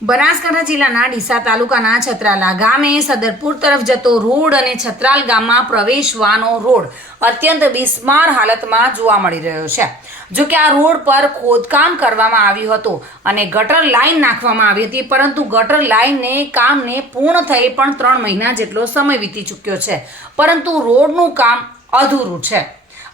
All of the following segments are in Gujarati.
બનાસકાંઠા જિલ્લાના ડીસા તાલુકાના છત્રાલા ગામે સદરપુર તરફ જતો રોડ અને છત્રાલ ગામમાં પ્રવેશવાનો રોડ અત્યંત બિસ્માર હાલતમાં જોવા મળી રહ્યો છે. જો કે આ રોડ પર ખોદકામ કરવામાં આવ્યું હતું અને ગટર લાઈન નાખવામાં આવી હતી, પરંતુ ગટર લાઈનને કામને પૂર્ણ થઈ પણ ત્રણ મહિના જેટલો સમય વીતી ચૂક્યો છે. પરંતુ રોડનું કામ અધૂરું છે.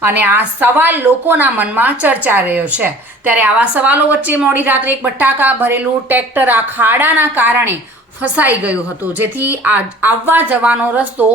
અને આ સવાલ લોકોના મનમાં ચર્ચા રહ્યો છે. ત્યારે આવા સવાલો વચ્ચે મોડી રાત્રે એક બટાકા ભરેલું ટ્રેક્ટર આ ખાડાના કારણે ફસાઈ ગયું હતું, જેથી આ આવવા જવાનો રસ્તો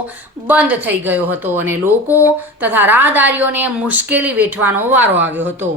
બંધ થઈ ગયો હતો અને લોકો તથા રાહદારીઓને મુશ્કેલી વેઠવાનો વારો આવ્યો હતો.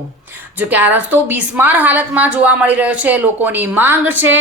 જો કે આ રસ્તો બિસ્માર હાલતમાં જોવા મળી રહ્યો છે, લોકોની માંગ છે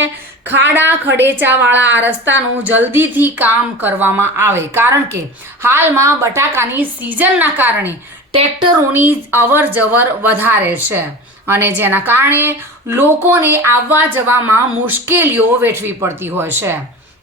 ખાડા ખડેચાવાળા આ રસ્તાનું જલ્દીથી કામ કરવામાં આવે. કારણ કે હાલમાં બટાકાની સિઝનના કારણે ટ્રેક્ટરોની અવર જવર વધારે છે અને જેના કારણે લોકોને આવવા જવામાં મુશ્કેલીઓ વેઠવી પડતી હોય છે.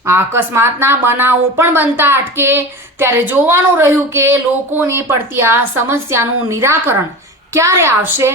આ અકસ્માતના બનાવો પણ બનતા અટકે ત્યારે જોવાનું રહ્યું કે લોકોને પડતી આ સમસ્યાનું નિરાકરણ ક્યારે આવશે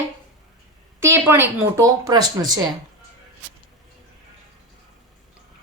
તે પણ એક મોટો પ્રશ્ન છે.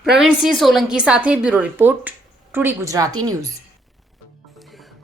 પ્રવીણસિંહ સોલંકી સાથે bureau report today Gujarati news.